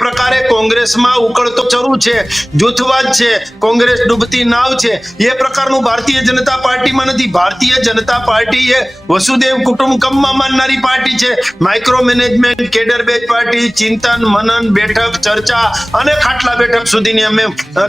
પ્રકારે કોંગ્રેસમાં ઉકળતો ચરુ છે જૂથવાદ છે, કોંગ્રેસ ડૂબતી નાવ છે. એ પ્રકારનું ભારતીય જનતા પાર્ટીમાં નથી. ભારતીય જનતા પાર્ટી એ વસુદેવ કુટુંબકમમાં માનનારી પાર્ટી છે. માઇક્રો મેનેજમેન્ટ કેડર પાર્ટી, ચિંતન, મનન, બેઠક, ચર્ચા અને ખાટલા બેઠક સુધીની અમે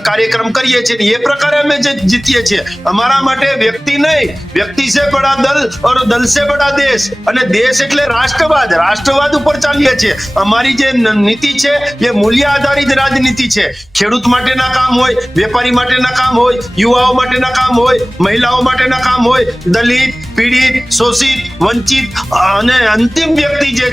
કાર્યક્રમ કરીએ છીએ એ પ્રકારે અમે જે જીતીએ છીએ. અમારા માટે વ્યક્તિ નહીં, વ્યક્તિ સે બડા દલ ઓર દલ સે બડા દેશ. અને દેશ એટલે રાષ્ટ્રવાદ. રાષ્ટ્રવાદ ઉપર ચાલીએ છીએ. અમારી જે નીતિ છે એ મૂલ્ય આધારિત રાજનીતિ છે. ખેડૂત માટેના કામ હોય, વેપારી માટેના કામ હોય, યુવાઓ માટેના કામ હોય, મહિલાઓ માટેના કામ હોય, દલિત, પીડિત, શોષિત, વંચિત, અને અંતિમ વ્યક્તિ જે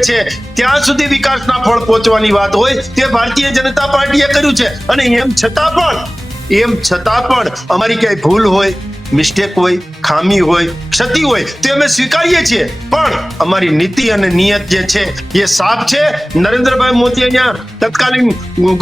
છે, ત્યાં સુધી વિકાસના ફળ પહોંચવાની વાત હોય, તે ભારતીય જનતા પાર્ટીએ કર્યું છે. અને એમ છતાં પણ, એમ છતાં પણ અમારી ક્યાંય ભૂલ હોય મિસ્ટેક હોય, ખામી હોય, ક્ષતિ હોય, તે અમે સ્વીકારીએ છીએ. પણ અમારી નીતિ અને નિયત જે છે, એ સાફ છે. નરેન્દ્રભાઈ મોદી અહીંયા તત્કાલીન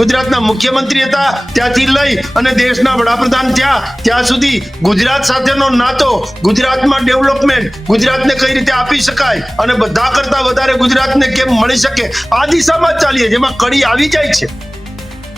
ગુજરાતના મુખ્યમંત્રી હતા. ત્યાંથી લઈ અને દેશના વડાપ્રધાન થયા. ત્યાં સુધી ગુજરાત સાથેનો નાતો, ગુજરાતમાં ડેવલપમેન્ટ, ગુજરાતને કઈ રીતે આપી શકાય અને બધા કરતા વધારે ગુજરાતને કેમ મળી શકે, આ દિશામાં ચાલીએ, જેમાં કડી આવી જાય છે.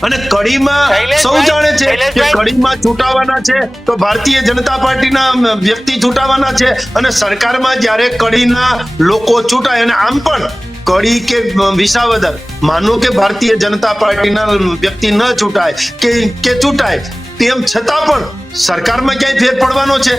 અને કડીમાં સૌ જાણે છે કે કડીમાં ચૂંટાવાના છે તો ભારતીય જનતા પાર્ટીના વ્યક્તિ ચૂંટાવાના છે અને સરકારમાં જ્યારે કડીના લોકો ચૂંટાય અને આમ પણ કડી કે વિસાવદર માનો કે ભારતીય જનતા પાર્ટીના વ્યક્તિ ન ચૂંટાય કે કે ચૂંટાય તેમ છતાં પણ સરકારમાં ક્યાંય ફેર પડવાનો છે.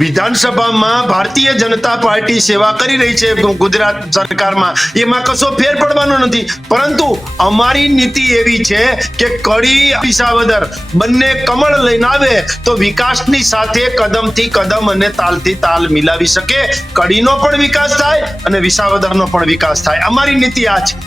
વિધાનસભામાં ભારતીય જનતા પાર્ટી સેવા કરી રહી છે ગુજરાત સરકારમાં. એમાં કશો ફેર પડવાનો નથી. પરંતુ અમારી નીતિ એવી છે કે કડી વિસાવદર બંને કમળ લઈને આવે તો વિકાસની સાથે કદમથી કદમ અને તાલથી તાલ મિલાવી શકે. કડીનો પણ વિકાસ થાય અને વિસાવદરનો પણ વિકાસ થાય. અમારી નીતિ આ છે.